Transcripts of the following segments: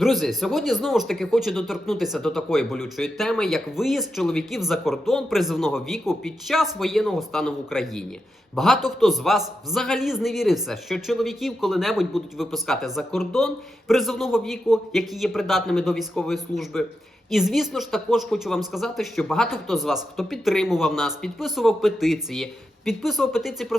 Друзі, сьогодні знову ж таки хочу доторкнутися до такої болючої теми, як виїзд чоловіків за кордон призовного віку під час воєнного стану в Україні. Багато хто з вас взагалі зневірився, що чоловіків коли-небудь будуть випускати за кордон призовного віку, які є придатними до військової служби. І звісно ж, також хочу вам сказати, що багато хто з вас, хто підтримував нас, підписував петиції, підписував петиції про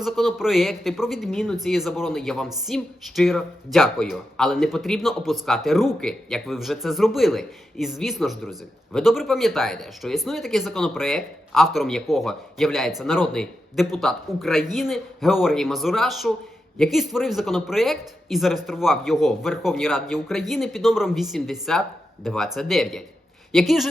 законопроекти, про відміну цієї заборони. Я вам всім щиро дякую. Але не потрібно опускати руки, як ви вже це зробили. І звісно ж, друзі, ви добре пам'ятаєте, що існує такий законопроект, автором якого є народний депутат України Георгій Мазурашу. Який створив законопроект і зареєстрував його в Верховній Раді України під номером 8029, який же,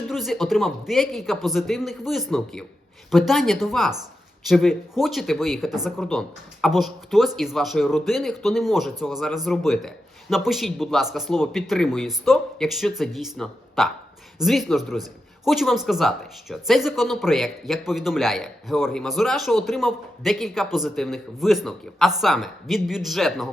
друзі, отримав декілька позитивних висновків. Питання до вас: чи ви хочете виїхати за кордон? Або ж хтось із вашої родини, хто не може цього зараз зробити? Напишіть, будь ласка, слово підтримую 100, якщо це дійсно так. Звісно ж, друзі, хочу вам сказати, що цей законопроект, як повідомляє Георгій Мазурашу, отримав декілька позитивних висновків, а саме від бюджетного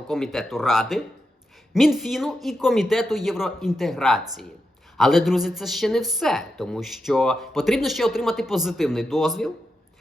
комітету Ради, Мінфіну і комітету євроінтеграції. Але, друзі, це ще не все, тому що потрібно ще отримати позитивний дозвіл,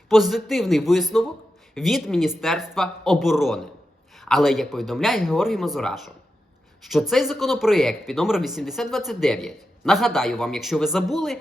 позитивний висновок від Міністерства оборони. Але як повідомляє Георгій Мазурашу, що цей законопроєкт під номером 8029, нагадаю вам, якщо ви забули,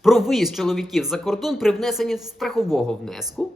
про виїзд чоловіків за кордон при внесенні страхового внеску.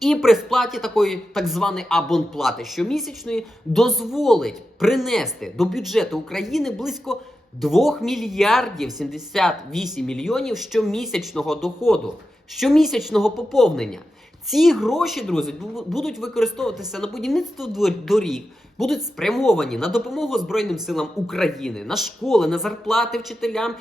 І при сплаті такої так званої абонплати щомісячної дозволить принести до бюджету України близько 2 мільярдів 78 мільйонів щомісячного доходу, щомісячного поповнення. Ці гроші, друзі, будуть використовуватися на будівництво доріг, будуть спрямовані на допомогу Збройним силам України, на школи, на зарплати вчителям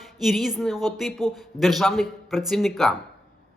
і різного типу державних працівникам.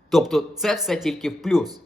Тобто, це все тільки в плюс.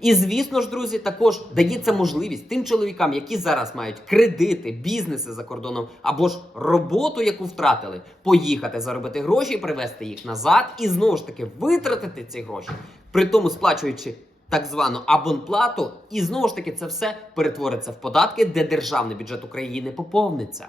І звісно ж, друзі, також дається можливість тим чоловікам, які зараз мають кредити, бізнеси за кордоном або ж роботу, яку втратили, поїхати заробити гроші, привезти їх назад і знову ж таки витратити ці гроші, при тому сплачуючи так звану абонплату, і знову ж таки це все перетвориться в податки, де державний бюджет України поповниться.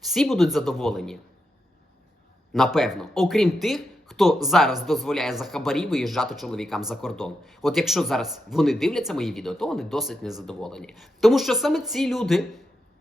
Всі будуть задоволені. Напевно, окрім тих, хто зараз дозволяє за хабарі виїжджати чоловікам за кордон. От якщо зараз вони дивляться мої відео, то вони досить незадоволені. Тому що саме ці люди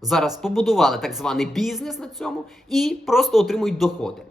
зараз побудували так званий бізнес на цьому і просто отримують доходи.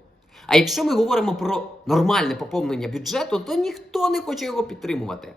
А якщо ми говоримо про нормальне поповнення бюджету, то ніхто не хоче його підтримувати.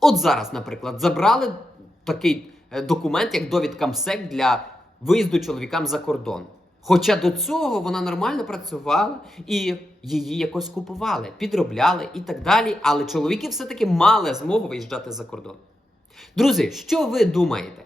От зараз, наприклад, забрали такий е, документ, як довідка МСЕК для виїзду чоловікам за кордон. Хоча до цього вона нормально працювала і її якось купували, підробляли і так далі. Але чоловіки все-таки мали змогу виїжджати за кордон. Друзі, що ви думаєте?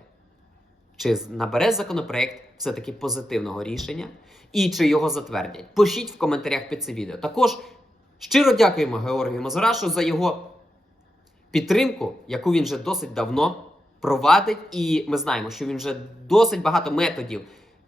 Чи набере законопроект все-таки позитивного рішення і чи його затвердять? Пишіть в коментарях під це відео. Також щиро дякуємо Георгію Мазурашу за його підтримку, яку він вже досить давно провадить, і ми знаємо, що він вже досить багато методів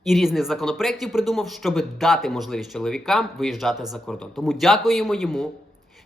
і різних законопроєктів придумав, щоб дати можливість чоловікам виїжджати за кордон. Тому дякуємо йому.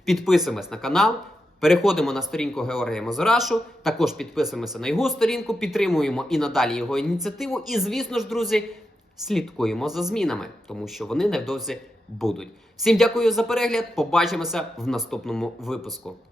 Підписуємось на канал. Переходимо на сторінку Георгія Мазурашу, також підписуємося на його сторінку, підтримуємо і надалі його ініціативу. І, звісно ж, друзі, слідкуємо за змінами, тому що вони невдовзі будуть. Всім дякую за перегляд. Побачимося в наступному випуску.